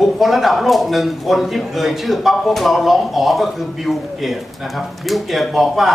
บุคคลระดับโลกหนึ่งคนที่เอ่ยชื่อปั๊บพวกเราร้องอ๋อก็คือบิลเกตนะครับบิลเกตบอกว่า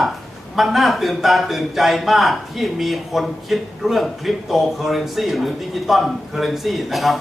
มันน่าตื่นตาตื่นใจมากที่มีคนคิดเรื่องคริปโตเคอเรนซีหรือดิจิตอลเคอเรนซีนะครับ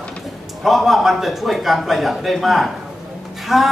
เพราะว่ามันจะช่วยการประหยัดได้มาก ถ้า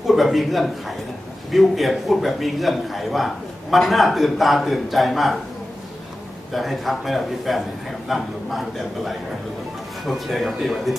พูดแบบมีเงื่อนไขนะบิลเกตพูดแบบมีเงื่อนไขว่า มันน่าตื่นตาตื่นใจมาก จะให้ทักไหมล่ะพี่แป้นเนี่ยให้นั่งอยู่มาแต่เมื่อไหร่ก็ไม่รู้ โอเคครับพี่วันนี้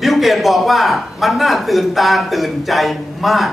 บิลเกตบอกว่ามันน่าตื่นตาตื่นใจมาก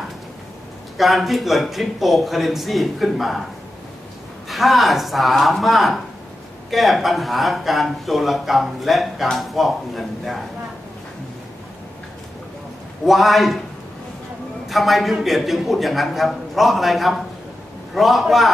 การที่เกิดคริปโตเคอเรนซีขึ้นมา ถ้าสามารถแก้ปัญหาการโจรกรรมและการฟอกเงินได้วายทำไมบิลเกตจึงพูดอย่างนั้นครับ เพราะอะไรครับ เพราะว่า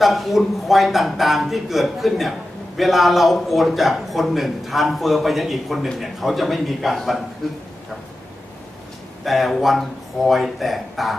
ตระกูลคอยต่างๆที่เกิดขึ้นเนี่ย เวลาเราโอนจากคนหนึ่งทานเฟอร์ไปยังอีกคนหนึ่งเนี่ยเขาจะไม่มีการบันทึกครับ แต่วันคอยแตกต่าง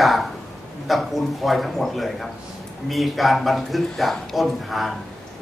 จากตระกูลคอยทั้งหมดเลยครับ มีการบันทึกจากต้นทาง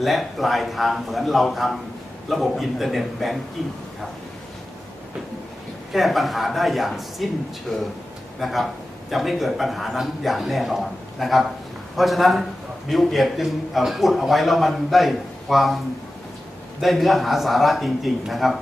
และปลายทางเหมือนเราทำระบบอินเทอร์เน็ตแบงกิ้งครับ แก้ปัญหาได้อย่างสิ้นเชิงนะครับ จะไม่เกิดปัญหานั้นอย่างแน่นอนนะครับ เพราะฉะนั้น บิลเกตจึงพูดเอาไว้แล้วมันได้ความได้เนื้อหาสาระจริง ๆนะครับ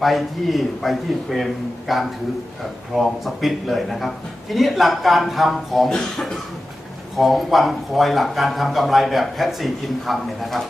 ไปที่ไปที่เฟรมการถือเอ่อครองสปิดเลยนะครับ ทีนี้หลักการทำของของวันคอยหลักการทำกำไรแบบแพสซีฟอินคัมเนี่ยนะครับ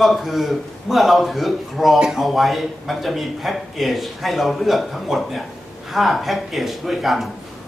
ก็คือเมื่อเราถือครองเอาไว้ มันจะมีแพ็กเกจให้เราเลือกทั้งหมดเนี่ยห้าแพ็กเกจด้วยกัน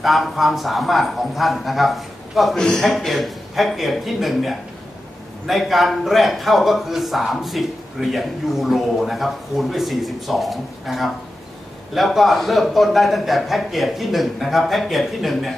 ตามความสามารถของท่านนะครับ ก็คือแพ็กเกจ แพ็กเกจที่หนึ่งเนี่ยในการแรกเข้าก็คือ 30 เหรียญยูโรนะครับคูณด้วย 42 นะครับ แล้วก็เริ่มต้นได้ตั้งแต่แพ็กเกจที่1นะครับแพ็กเกจที่1เนี่ย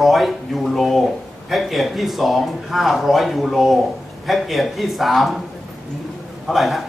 100 ยูโรแพ็กเกจที่ 2 500 ยูโรแพ็กเกจที่ 3 เท่าไหร่ฮะ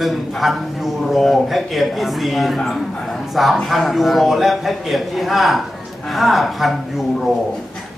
1,000 ยูโรแพ็กเกจที่ 4 3,000 ยูโร และแพ็กเกจที่ 5 5,000 ยูโร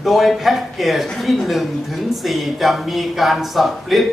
โดยแพ็กเกจที่ 1 ถึง 4 จะมีการสปลิต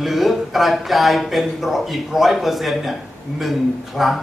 หรือกระจายเป็นอีกร้อยเปอร์เซ็นต์เนี่ยหนึ่งครั้ง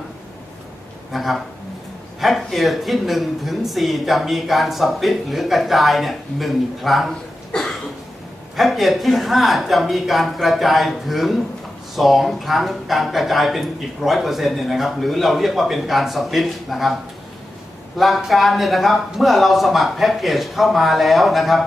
นะครับแพ็กเกจที่1ถึง4จะมีการสปลิต หรือกระจายเนี่ยหนึ่งครั้งแพ็กเกจที่ 5 จะมีการกระจายถึง 2 ครั้งการกระจายเป็นอีกร้อยเปอร์เซ็นต์เนี่ยนะครับหรือเราเรียกว่าเป็นการสปลิตนะครับ หลักการเนี่ยนะครับเมื่อเราสมัครแพ็กเกจเข้ามาแล้วนะครับ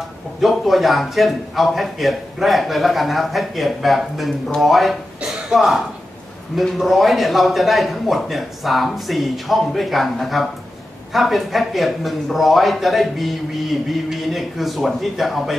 ยกตัวอย่างเช่น เอาแพ็กเกจแรกเลยแล้วกันนะครับแพ็กเกจแบบ 100 ก็ 100เนี่ยเราจะได้ทั้งหมดเนี่ย3 4ช่องด้วยกันนะครับ ถ้าเป็นแพ็กเกจ100 จะได้ BV BV เนี่ยคือส่วนที่จะเอาไป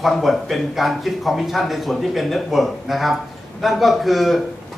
คอนเวิร์ตเป็นการคิดคอมมิชชั่นในส่วนที่เป็นเน็ตเวิร์กนะครับ นั่นก็คือ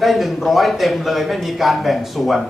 ได้ 100 เต็มเลยไม่มีการแบ่งส่วน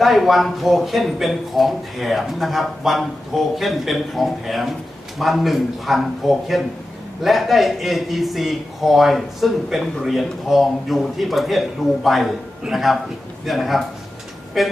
ได้วันโทเค็นเป็นของแถมนะครับ วันโทเค็นเป็นของแถมมา1,000 โทเค็นและได้ AGC คอยซึ่งเป็นเหรียญทองอยู่ที่ประเทศดูไบนะครับเนี่ยนะครับเป็น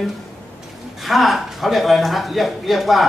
ค่าเขาเรียกอะไรนะฮะเรียกเรียกว่า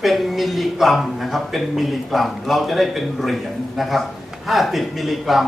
เป็นมิลลิกรัมนะครับเป็นมิลลิกรัม เราจะได้เป็นเหรียญนะครับ 50 มิลลิกรัม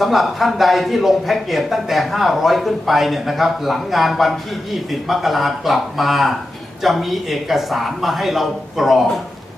สำหรับท่านใดที่ลงแพ็กเกจตั้งแต่ 500 ขึ้นไปเนี่ยนะครับ หลังงานวันที่ 20 มกราคมกลับมา จะมีเอกสารมาให้เรากรอก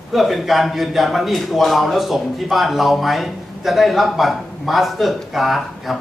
เพื่อเป็นการยืนยันว่านี่ตัวเราแล้วส่งที่บ้านเราไหม จะได้รับบัตรมาสเตอร์การ์ดครับ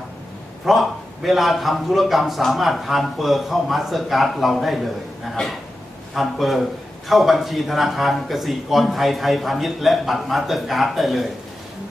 เพราะเวลาทำธุรกรรมสามารถทานเฟอร์เข้ามาสเตอร์การ์ดเราได้เลยนะครับทานเฟอร์เข้าบัญชีธนาคารกสิกรไทยไทยพาณิชย์และบัตรมาสเตอร์การ์ดได้เลย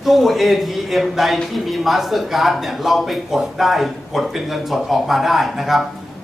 ตู้ ATM ใดที่มี Mastercard เนี่ยเราไปกดได้กดเป็นเงินสดออกมาได้นะครับ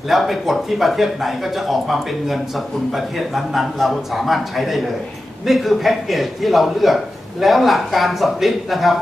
แล้วไปกดที่ประเทศไหนก็จะออกมาเป็นเงินสกุลประเทศนั้นๆ เราสามารถใช้ได้เลย นี่คือแพ็กเกจที่เราเลือก แล้วหลักการสปริตนะครับ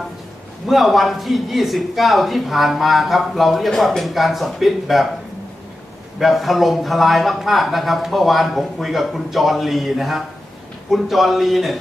เมื่อวันที่ 29 ที่ผ่านมาครับ เราเรียกว่าเป็นการสปริตแบบแบบถล่มทลายมากๆนะครับ เมื่อวานผมคุยกับคุณจอร์ลีนะฮะคุณจอร์ลีเนี่ย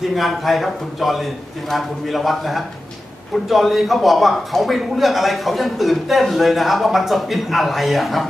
ทีมงานใครครับคุณจอรลีทีมงานคุณวีรวัฒน์นะฮะคุณจอรลีเขาบอกว่าเขาไม่รู้เรื่องอะไร เขายังตื่นเต้นเลยนะครับ ว่ามันสปินอะไรอะครับ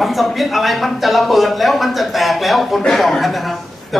มันสปินอะไรมันจะระเบิดแล้วมันจะแตกแล้วคนไม่บอกกันนะครับแต่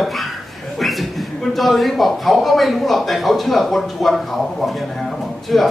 คุณจอรลีบอกเขาก็ไม่รู้หรอกแต่เขาเชื่อคนชวนเขาเขาบอกเนี่ยนะฮะเขาบอกเชื่อ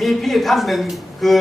มีพี่ท่านหนึ่งคือ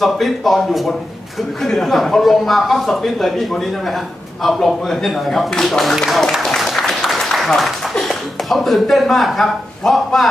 สปิตตอนอยู่บนขึ้นขึ้นเครื่องพอลงมาปั๊บสปิตเลยพี่คนนี้ใช่ไหมฮะเอาปลบมือให้หน่อยครับพี่จอห์นเข้าครับ เขาตื่นเต้นมากครับ เพราะว่า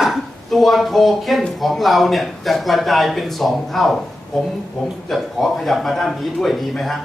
ตัวโทเค็นของเราเนี่ยจะกระจายเป็นสองเท่า ผมผมจะขอขยับมาด้านนี้ด้วยดีไหมฮะ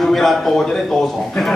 คือเวลาโตจะได้โตสองเท่า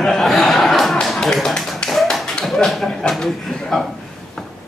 ครับ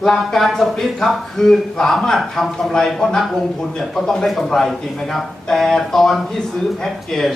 หลักการสปลิตครับคือสามารถทำกำไรเพราะนักลงทุนเนี่ยก็ต้องได้กำไรจริงไหมครับ แต่ตอนที่ซื้อแพ็กเกจ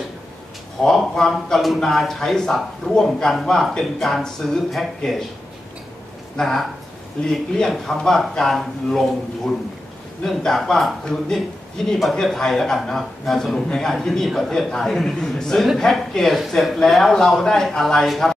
ขอความกรุณาใช้ศัพท์ร่วมกันว่าเป็นการซื้อแพ็กเกจนะฮะ หลีกเลี่ยงคำว่าการลงทุน เนื่องจากว่าคือนี่ที่นี่ประเทศไทยแล้วกันนะนะสรุปง่ายๆที่นี่ประเทศไทย ซื้อแพ็กเกจเสร็จแล้วเราได้อะไรครับ